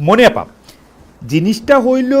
মনে আপা জিনিসটা হইল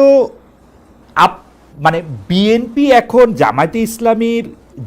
আপ মানে বিএনপি এখন জামায়াতে ইসলামীর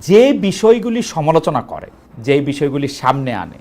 যে বিষয়গুলি সমালোচনা করে, যে বিষয়গুলি সামনে আনে,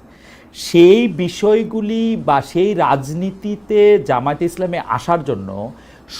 সেই বিষয়গুলি বা সেই রাজনীতিতে জামায়াতে ইসলামে আসার জন্য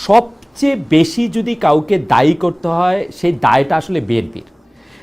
সবচেয়ে বেশি যদি কাউকে দায়ী করতে হয়, সেই দায়টা আসলে বিএনপির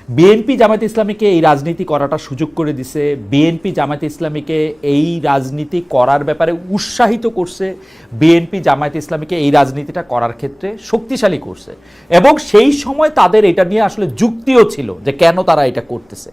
বিএনপি জামায়াত ইসলামীকে এই রাজনীতি করাটা সুযোগ করে দিছে। বিএনপি জামায়াত ইসলামীকে এই রাজনীতি করার ব্যাপারে উৎসাহিত করছে। বিএনপি জামায়াত ইসলামীকে এই রাজনীতিটা করার ক্ষেত্রে শক্তিশালী করছে। এবং সেই সময় তাদের এটা নিয়ে আসলে যুক্তিও ছিল যে কেন তারা এটা করতেছে।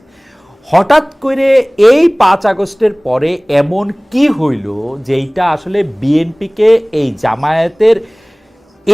হঠাৎ করে এই পাঁচ আগস্টের পরে এমন কি হইল যেইটা আসলে বিএনপিকে এই জামায়াতের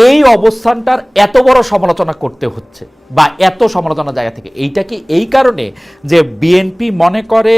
এই অবস্থানটার এত বড় সমালোচনা করতে হচ্ছে বা এত সমালোচনা জায়গা থেকে। এইটা কি এই কারণে যে বিএনপি মনে করে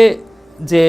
যে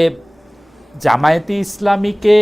জামায়াতি ইসলামীকে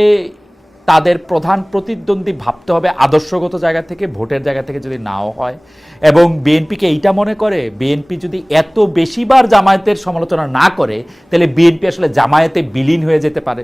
তাদের প্রধান প্রতিদ্বন্দ্বী ভাবতে হবে আদর্শগত জায়গা থেকে, ভোটের জায়গা থেকে যদি নাও হয়? এবং বিএনপিকে এইটা মনে করে, বিএনপি যদি এত বেশিবার জামায়াতের সমালোচনা না করে, তাহলে বিএনপি আসলে জামায়াতে বিলীন হয়ে যেতে পারে?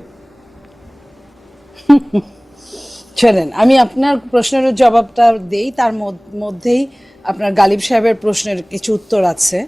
শোনেন আমি আপনার প্রশ্নের জবাবটা দেই, তার মধ্যেই আপনার গালিব সাহেবের প্রশ্নের কিছু উত্তর আছে।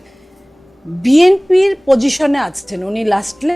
বিএনপির পজিশনে আছেন উনি লাস্টলে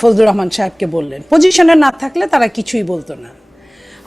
ফজলুর রহমান সাহেবকে বললেন। পজিশনে না থাকলে তারা কিছুই বলতো না।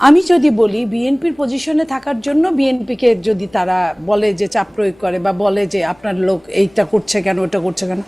আমি যদি বলি, বিএনপির পজিশনে থাকার জন্য বিএনপিকে যদি তারা বলে যে চাপ প্রয়োগ করে বা বলে যে আপনার লোক এইটা করছে কেন, ওটা করছে কেন,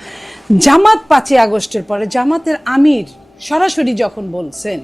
জামাত পাঁচই আগস্টের পরে জামাতের আমির সরাসরি যখন বলছেন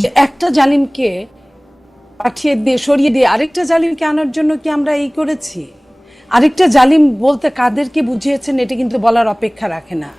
যে একটা জালিমকে পাঠিয়ে দিয়ে, সরিয়ে দিয়ে আরেকটা জালিমকে আনার জন্য কি আমরা এই করেছি? আরেকটা জালিম বলতে কাদেরকে বুঝিয়েছেন এটা কিন্তু বলার অপেক্ষা রাখে না।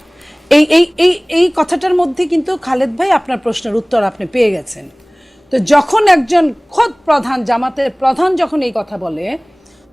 এই এই এই এই কথাটার মধ্যে কিন্তু খালেদ ভাই আপনার প্রশ্নের উত্তর আপনি পেয়ে গেছেন। তো যখন একজন খোদ প্রধান জামাতের প্রধান যখন এই কথা বলে,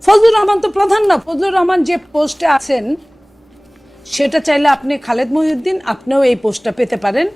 ফজলুর রহমান তো প্রধান না, ফজলুর রহমান যে পোস্টে আছেন, সেটা চাইলে আপনি খালেদ মহিউদ্দিন, আপনিও এই পোস্টটা পেতে পারেন।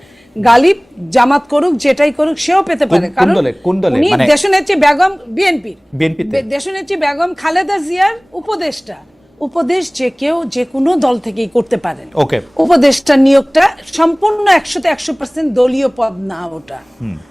গালিব জামাত করুক যেটাই করুক সেও পেতে পারে। দলে? উনি মানে- দেশনেত্রী বেগম বিএনপিতে? দেশনেত্রী বেগম খালেদা জিয়ার উপদেষ্টা। উপদেশ যে কেউ যে কোনো দল থেকেই করতে পারেন। ওকে। উপদেষ্টা নিয়োগটা সম্পূর্ণ একশোতে একশো পার্সেন্ট দলীয় পদ না ওটা।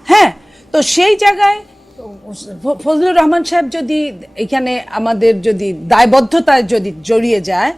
হ্যাঁ তো সেই জায়গায় ফজলুর রহমান সাহেব যদি এখানে আমাদের যদি দায়বদ্ধতায় যদি জড়িয়ে যায়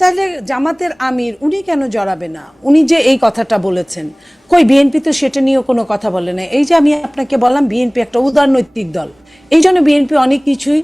তাহলে জামাতের আমির, উনি কেন জড়াবে না? উনি যে এই কথাটা বলেছেন। কই, বিএনপি তো সেটা নিয়েও কোনো কথা বলে না এই যে আমি আপনাকে বললাম, বিএনপি একটা উদারনৈতিক দল। এই জন্য বিএনপি অনেক কিছুই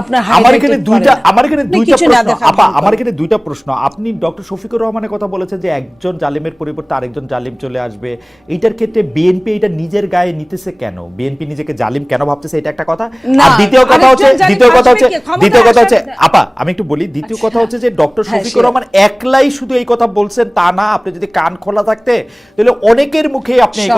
আপনার আমার এখানে দুইটা আমার এখানে দুইটা প্রশ্ন। আপা আমার এখানে দুইটা প্রশ্ন। আপনি ডক্টর শফিকুর রহমানের কথা বলেছেন যে একজন জালিমের পরিবর্তে আরেকজন জালিম চলে আসবে। এইটার ক্ষেত্রে বিএনপি এটা নিজের গায়ে নিতেছে কেন? বিএনপি নিজেকে জালিম কেন ভাবতেছে? এটা একটা কথা। আর দ্বিতীয় কথা হচ্ছে দ্বিতীয় কথা হচ্ছে দ্বিতীয় কথা হচ্ছে আপা আমি একটু বলি। দ্বিতীয় কথা আচ্ছা। হচ্ছে যে ডক্টর হ্যাঁ, শফিকুর রহমান একলাই শুধু এই কথা বলছেন তা না। আপনি যদি কান খোলা থাকতে তাহলে অনেকের মুখে আপনি এই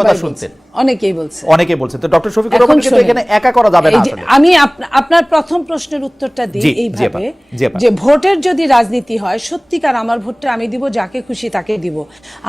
কথা সবাই শুনছেন বলছে, অনেকেই বলছে। তো ডক্টর শফিকুর রহমান কিন্তু এখানে একা করা যাবে না আমি আপনার প্রথম প্রশ্নের উত্তরটা দিই এইভাবে। যে ভোটের যদি রাজনীতি হয় সত্যিকার আমার ভোটটা আমি দিব যাকে খুশি তাকে দিব।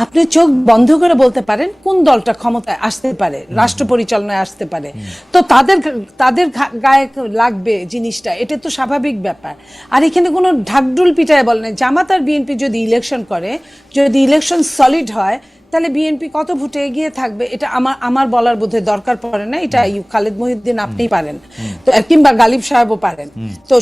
আপনি চোখ বন্ধ করে বলতে পারেন কোন দলটা ক্ষমতায় আসতে পারে রাষ্ট্র পরিচালনায় আসতে পারে। তো তাদের তাদের গায়ে লাগবে জিনিসটা এটা তো স্বাভাবিক ব্যাপার। আর এখানে কোনো ঢাকডুল পিটায় বলে না জামাত আর বিএনপি যদি ইলেকশন করে যদি ইলেকশন সলিড হয় তাহলে বিএনপি কত ভোটে এগিয়ে থাকবে? এটা আমার আমার বলার বোধহয় দরকার পড়ে না। এটা ইউ খালেদ মহিউদ্দিন আপনিই পারেন। তো কিংবা গালিব সাহেবও পারেন। তো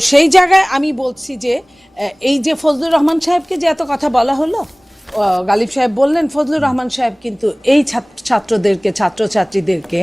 সেই জায়গায় আমি বলছি যে এই যে ফজলুর রহমান সাহেবকে যে এত কথা বলা হলো গালিব সাহেব বললেন ফজলুর রহমান সাহেব কিন্তু এই ছাত্র- ছাত্রদেরকে ছাত্রছাত্রীদেরকে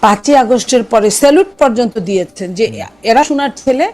পাঁচই আগস্টের পরে স্যালুট পর্যন্ত দিয়েছেন যে এরা সোনার ছেলে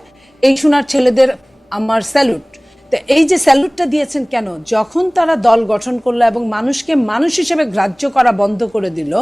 এই সোনার ছেলেদের আমার স্যালুট। তো এই যে স্যালুটটা দিয়েছেন কেন? যখন তারা দল গঠন করল এবং মানুষকে মানুষ হিসেবে গ্রাহ্য করা বন্ধ করে দিল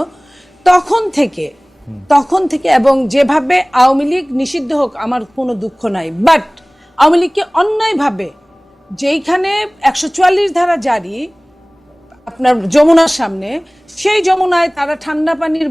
তখন থেকে তখন থেকে এবং যেভাবে আওয়ামী লীগ নিষিদ্ধ হোক আমার কোনো দুঃখ নাই। বাট আওয়ামী লীগকে অন্যায়ভাবে যেইখানে একশো চুয়াল্লিশ ধারা জারি আপনার যমুনার সামনে সেই যমুনায় তারা ঠান্ডা পানির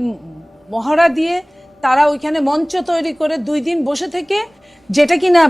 মহড়া দিয়ে তারা ওইখানে মঞ্চ তৈরি করে দুই দিন বসে থেকে যেটা কিনা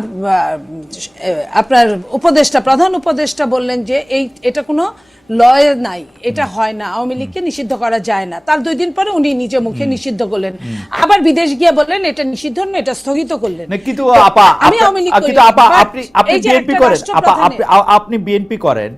আপনার উপদেষ্টা প্রধান উপদেষ্টা বললেন যে এই এটা কোনো লয় নাই এটা হয় না আওয়ামী লীগকে নিষিদ্ধ করা যায় না। তার দুই দিন পরে উনি নিজে মুখে নিষিদ্ধ করলেন। আবার বিদেশ গিয়ে বললেন এটা নিষিদ্ধ না এটা স্থগিত করলেন। কিন্তু আপা আমি আওয়ামী লীগ কিন্তু আপা আপনি আপনি বিএনপি করেন। আপা আপনি বিএনপি করেন।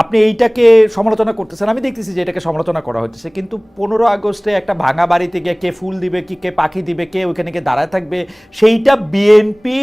আপনি এইটাকে সমালোচনা করতেছেন, আমি দেখতেছি যে এটাকে সমালোচনা করা হচ্ছে, কিন্তু পনেরো আগস্টে একটা ভাঙা বাড়িতে গিয়ে কে ফুল দিবে, কি কে পাখি দিবে, কে ওইখানে গিয়ে দাঁড়ায় থাকবে, সেইটা বিএনপি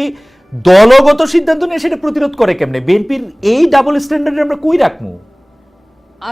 দলগত সিদ্ধান্ত নিয়ে সেটা প্রতিরোধ করে কেমনে? বিএনপির এই ডাবল স্ট্যান্ডার্ডে আমরা কই রাখব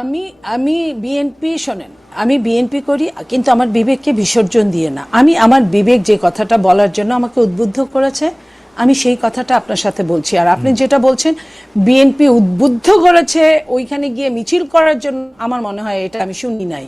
আমি আমি বিএনপি শোনেন, আমি বিএনপি করি, কিন্তু আমার বিবেককে বিসর্জন দিয়ে না। আমি, আমার বিবেক যে কথাটা বলার জন্য আমাকে উদ্বুদ্ধ করেছে আমি সেই কথাটা আপনার সাথে বলছি। আর আপনি যেটা বলছেন বিএনপি উদ্বুদ্ধ করেছে ওইখানে গিয়ে মিছিল করার জন্য আমার মনে হয় এটা আমি শুনি নাই।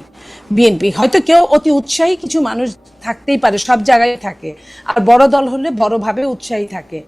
বিএনপি হয়তো কেউ অতি উৎসাহী কিছু মানুষ থাকতেই পারে সব জায়গায় থাকে। আর বড় দল হলে বড়ভাবে উৎসাহী থাকে।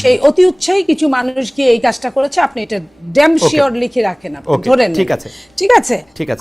সেই অতি উৎসাহী কিছু মানুষ গিয়ে এই কাজটা করেছে আপনি এটা ড্যাম শিওর লিখে রাখেন আপনি Okay, ধরে ঠিক আছে। ঠিক আছে?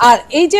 আর এই যে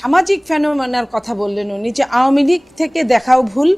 সামাজিক ফেনোমেনার কথা বললেন উনি যে আওয়ামী লীগ থেকে দেখাও ভুল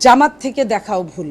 জামাত থেকে দেখাও ভুল।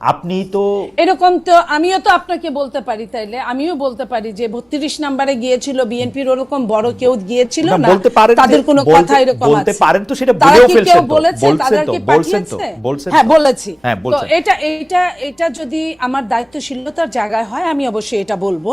আপনি তো এরকম তো আমিও তো আপনাকে বলতে পারি তাইলে আমিও বলতে পারি যে বত্রিশ নাম্বারে গিয়েছিল বিএনপির ওরকম বড় কেউ গিয়েছিল না, বলতে পারেন তাদের কোনো কথা এরকম বলতে পারেন তো সেটা বলেও ফেলছেন বলেছে? বলছেন তো, কি বলছেন তো, বলছেন হ্যাঁ বলেছি। হ্যাঁ, তো এটা এটা এটা যদি আমার দায়িত্বশীলতার জায়গায় হয় আমি অবশ্যই এটা বলব।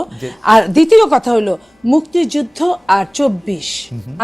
আর দ্বিতীয় কথা হলো মুক্তিযুদ্ধ আর চব্বিশ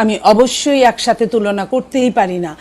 আমি অবশ্যই একসাথে তুলনা করতেই পারি না।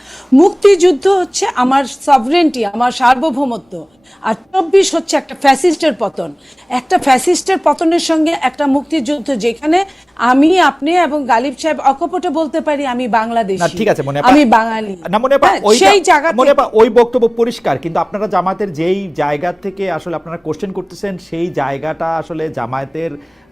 মুক্তিযুদ্ধ হচ্ছে আমার সভরেন্টি আমার সার্বভৌমত্ব। আর চব্বিশ হচ্ছে একটা ফ্যাসিস্টের পতন। একটা ফ্যাসিস্টের পতনের সঙ্গে একটা মুক্তিযুদ্ধ যেখানে আমি আপনি এবং গালিব সাহেব অকপটে বলতে পারি আমি বাংলাদেশ। না ঠিক আছে মনে আমি বাঙালি। না মনে হ্যাঁ, ওই সেই জায়গা মনে ওই বক্তব্য পরিষ্কার কিন্তু আপনারা জামাতের যেই জায়গা থেকে আসলে আপনারা কোশ্চেন করতেছেন সেই জায়গাটা আসলে জামায়াতের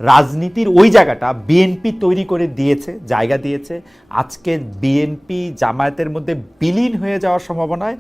রাজনীতির ওই জায়গাটা বিএনপি তৈরি করে দিয়েছে জায়গা দিয়েছে। আজকে বিএনপি জামায়াতের মধ্যে বিলীন হয়ে যাওয়ার সম্ভাবনায়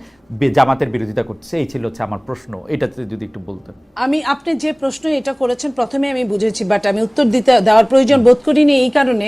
জামাতের বিরোধিতা করতেছে। এই ছিল হচ্ছে আমার প্রশ্ন। এটাতে যদি একটু বলতেন। আমি আপনি যে প্রশ্ন এটা করেছেন প্রথমে আমি বুঝেছি বাট আমি উত্তর দিতে দেওয়ার প্রয়োজন বোধ করিনি এই কারণে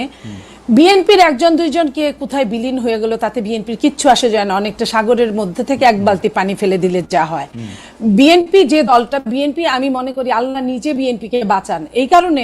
বিএনপির একজন দুইজনকে কোথায় বিলীন হয়ে গেল তাতে বিএনপির কিচ্ছু আসে যায় না। অনেকটা সাগরের মধ্যে থেকে এক বালতি পানি ফেলে দিলে যা হয়। বিএনপি যে দলটা, বিএনপি আমি মনে করি আল্লাহ নিজে বিএনপিকে বাঁচান। এই কারণে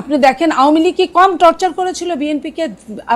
আপনি দেখেন আওয়ামী লীগ কি কম টর্চার করেছিল বিএনপিকে?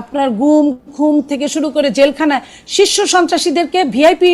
আপনার গুম, খুম থেকে শুরু করে জেলখানায় শীর্ষ সন্ত্রাসীদেরকে ভিআইপি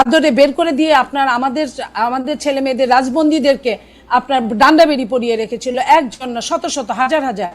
আদরে বের করে দিয়ে আপনার আমাদের আমাদের ছেলে মেয়েদের রাজবন্দীদেরকে আপনার ডান্ডা বেরি পরিয়ে রেখেছিল। একজন শত শত, হাজার হাজার।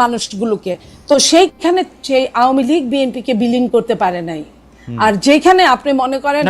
মানুষগুলোকে। তো সেইখানে সেই আওয়ামী লীগ বিএনপিকে বিলীন করতে পারে নাই। আর যেখানে আপনি মনে করেন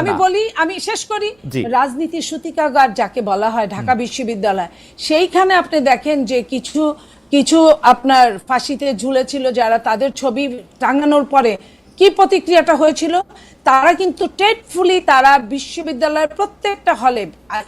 আমি বলি আমি শেষ করি। জি। রাজনীতির সূতিকাগার যাকে বলা হয় ঢাকা বিশ্ববিদ্যালয় সেইখানে আপনি দেখেন যে কিছু কিছু আপনার ফাঁসিতে ঝুলেছিল যারা তাদের ছবি টাঙানোর পরে কি প্রতিক্রিয়াটা হয়েছিল? তারা কিন্তু টেটফুলি তারা বিশ্ববিদ্যালয়ের প্রত্যেকটা হলে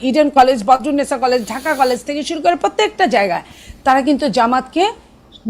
Eden college Badrunnesa college Dhaka college থেকে শুরু করে প্রত্যেকটা জায়গায় তারা কিন্তু জামাতকে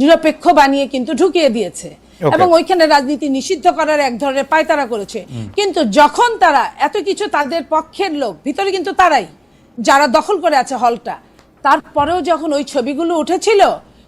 নিরপেক্ষ বানিয়ে কিন্তু ঢুকিয়ে দিয়েছে। এবং ওইখানে রাজনীতি নিষিদ্ধ করার এক ধরনের পায়তারা করেছে। কিন্তু যখন তারা এত কিছু তাদের পক্ষের লোক ভিতরে কিন্তু তারাই যারা দখল করে আছে হলটা তারপরেও যখন ওই ছবিগুলো উঠেছিল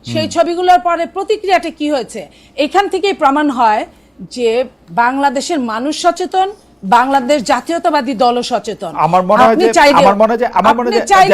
সেই ছবিগুলোর পরে প্রতিক্রিয়াটা কি হয়েছে? এখান থেকেই প্রমাণ হয় যে বাংলাদেশের মানুষ সচেতন বাংলাদেশ জাতীয়তাবাদী দল সচেতন। আমার মনে হয় যে- আমার মনে হয় যে- আমার মনে হয় যাই-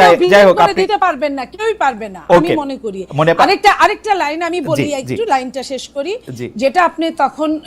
হোক, আপনি- দিতে পারবেন না কেউই পারবে না আমি মনে করি। আরেকটা আরেকটা লাইন আমি বলি। একটু লাইনটা শেষ করি। যেটা আপনি তখন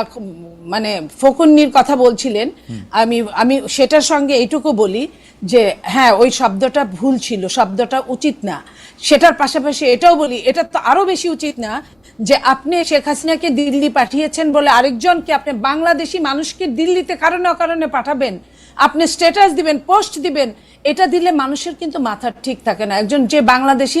মানে ফকুন্নির কথা বলছিলেন আমি আমি সেটার সঙ্গে এইটুকু বলি যে হ্যাঁ ওই শব্দটা ভুল ছিল শব্দটা উচিত না। সেটার পাশাপাশি এটাও বলি এটা তো আরও বেশি উচিত না যে আপনি শেখ হাসিনাকে দিল্লি পাঠিয়েছেন বলে আরেকজনকে আপনি বাংলাদেশি মানুষকে দিল্লিতে কারণে অকারণে পাঠাবেন আপনি স্ট্যাটাস দিবেন পোস্ট দিবেন এটা দিলে মানুষের কিন্তু মাথা ঠিক থাকে না। একজন যে বাংলাদেশি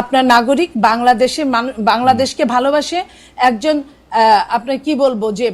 আপনার নাগরিক বাংলাদেশে বাংলাদেশকে ভালোবাসে একজন আহ, আপনার কি বলব যে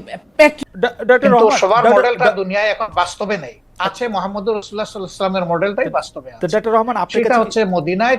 সবার মডেলটা দুনিয়ায় এখন বাস্তবে নেই। আছে মোহাম্মদ রসুল্লাহ সাল্লামের মডেলটাই বাস্তবে আছে। ডক্টর রহমান আপনার হচ্ছে মদিনায়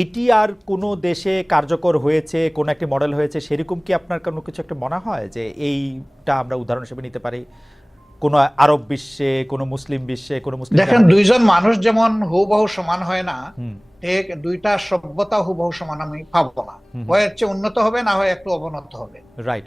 এটি আর কোনো দেশে কার্যকর হয়েছে কোন একটি মডেল হয়েছে সেরকম কি আপনার কোনো কিছু একটা মনে হয় যে এইটা আমরা উদাহরণ হিসেবে নিতে পারি? কোনো আরব বিশ্বে কোনো মুসলিম বিশ্বে কোনো মুসলিম দেখেন দুইজন মানুষ যেমন হুবহু সমান হয় না ঠিক দুইটা সভ্যতা হুবহু সমান আমি পাবো না। হয় হচ্ছে উন্নত হবে না হয় একটু অবনত হবে। রাইট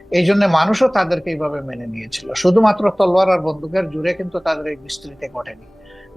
এই জন্য মানুষও তাদেরকে এইভাবে মেনে নিয়েছিল। শুধুমাত্র তলোয়ার আর বন্দুকের জুড়ে কিন্তু তাদের এই বিস্তৃতি ঘটেনি।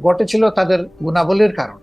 ঘটেছিল তাদের গুণাবলীর কারণ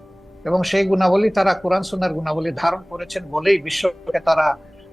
এবং সেই গুণাবলী তারা কোরআন সুনার গুণাবলী ধারণ করেছেন বলেই বিশ্বকে তারা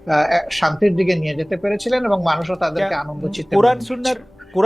আহ, শান্তির দিকে নিয়ে যেতে পেরেছিলেন এবং মানুষও তাদেরকে আনন্দ চিত্তে কোরআন সুন্নার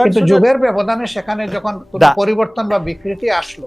কিন্তু যুগের ব্যবধানে সেখানে যখন পরিবর্তন বা বিকৃতি আসলো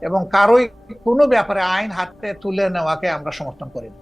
এবং কারোই কোনো ব্যাপারে আইন হাতে তুলে নেওয়াকে আমরা সমর্থন করি না।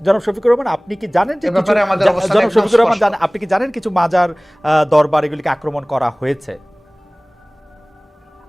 জনাব শফিকুর রহমান আপনি কি জানেন যে ব্যাপারে আমাদের জা- জনাব শফিকুর রহমান জানেন আপনি কি জানেন কিছু মাজার দরবার এগুলিকে আক্রমণ করা হয়েছে?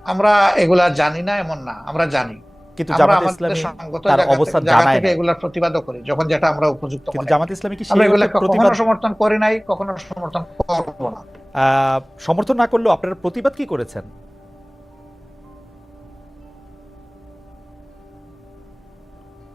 আমরা এগুলা জানি না এমন না। আমরা জানি। কিন্তু জামাত ইসলামী তার অবস্থান জানায় না। এগুলার প্রতিবাদও করি যখন যেটা আমরা উপযুক্ত কিন্তু জামাত ইসলামী কি আমরা এগুলা কখনো প্রতিবাদ সমর্থন করি নাই কখনো সমর্থন করব না। আহ, সমর্থন না করলেও আপনারা প্রতিবাদ কি করেছেন?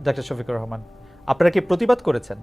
ডাক্তার শফিকুর রহমান আপনারা কি প্রতিবাদ করেছেন?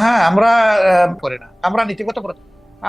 হ্যাঁ আমরা করি না। আমরা নীতিগত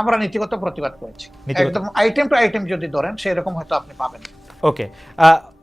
আমরা নীতিগত প্রতিবাদ করেছি। একদম আইটেম টু আইটেম যদি ধরেন সেই রকম হয়তো আপনি পাবেন। ওকে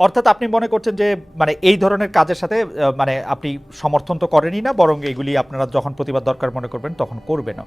অর্থাৎ আপনি মনে করছেন যে মানে এই ধরনের কাজের সাথে মানে আপনি সমর্থন তো করেনই না বরং এগুলি আপনারা যখন প্রতিবাদ দরকার মনে করবেন তখন করবেনও।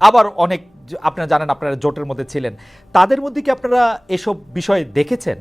আবার অনেক আপনারা জানেন আপনারা জোটের মধ্যে ছিলেন। তাদের মধ্যে কি আপনারা এসব বিষয় দেখেছেন?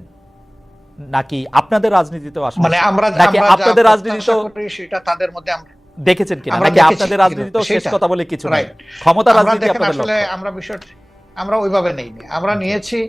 নাকি আপনাদের রাজনীতিতেও আসলে মানে আমরা নাকি আপনাদের রাজনীতিতেও প্রত্যাশা করি সেটা তাদের মধ্যে আমরা দেখেছেন কিনা? নাকি আপনাদের কিনা, রাজনীতিতেও শেষ কথা বলে কিছু নাই? ক্ষমতা রাজনীতি আপনাদের আসলে আমরা বিষয়টা আমরা ওইভাবে নেইনি। আমরা নিয়েছি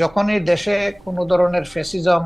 যখনই দেশে কোনো ধরনের ফেসিজম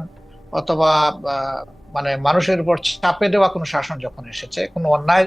অথবা মানে মানুষের উপর চাপে দেওয়া কোনো শাসন যখন এসেছে কোনো অন্যায়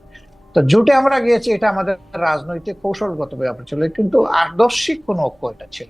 তো জোটে আমরা গিয়েছি, এটা আমাদের রাজনৈতিক কৌশলগত ব্যাপার ছিল, কিন্তু আদর্শিক কোনো ঐক্য এটা ছিল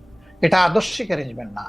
এটা আদর্শিক অ্যারেঞ্জমেন্ট না।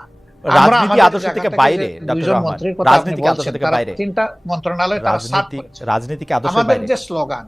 আমাদের যে স্লোগান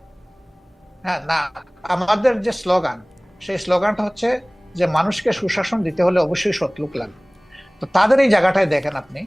হ্যাঁ না আমাদের যে স্লোগান সেই স্লোগানটা হচ্ছে যে মানুষকে সুশাসন দিতে হলে অবশ্যই সৎলোক লাগবে তো তাদের এই জায়গাটায় দেখেন আপনি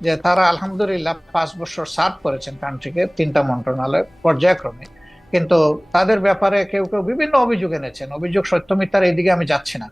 যে তারা আলহামদুলিল্লাহ পাঁচ বছর সার্ভ করেছেন কান্ট্রিকে তিনটা মন্ত্রণালয় পর্যায়ক্রমে। কিন্তু তাদের ব্যাপারে কেউ কেউ বিভিন্ন অভিযোগ এনেছেন। অভিযোগ সত্য মিথ্যার এইদিকে আমি যাচ্ছি না।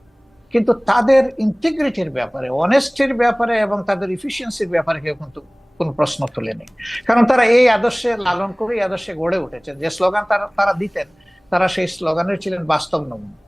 কিন্তু তাদের ইন্টিগ্রিটির ব্যাপারে অনেস্টির ব্যাপারে এবং তাদের ইফিসিয়েন্সির ব্যাপারে কেউ কিন্তু কোনো প্রশ্ন তুলেনি। কারণ তারা এই আদর্শে লালন করে এই আদর্শে গড়ে উঠেছে। যে স্লোগান তারা তারা দিতেন তারা সেই স্লোগানের ছিলেন বাস্তব নমুনা।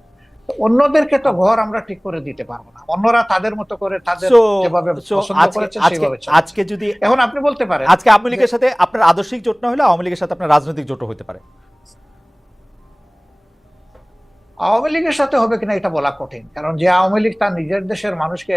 অন্যদেরকে তো ঘর আমরা ঠিক করে দিতে পারব না। অন্যরা তাদের মতো করে তাদের যেভাবে পছন্দ আজকে করেছে চলে। আজকে যদি এখন আপনি বলতে পারেন আজকে আওয়ামী লীগের সাথে আপনার আদর্শিক জোট না হলে আওয়ামী লীগের সাথে আপনার রাজনৈতিক জোটও হতে পারে। আওয়ামী লীগের সাথে হবে কিনা এটা বলা কঠিন। কারণ যে আওয়ামী লীগ তার নিজের দেশের মানুষকে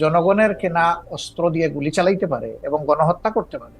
জনগণের কেনা অস্ত্র দিয়ে গুলি চালাইতে পারে এবং গণহত্যা করতে পারে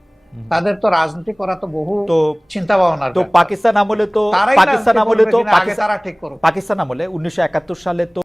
তাদের তো রাজনীতি করা তো বহু তো চিন্তা ভাবনা তো পাকিস্তান আমলে তো পাকিস্তান আমলে তো তারা ঠিক পাকিস্তান আমলে উনিশশো একাত্তর সালে তো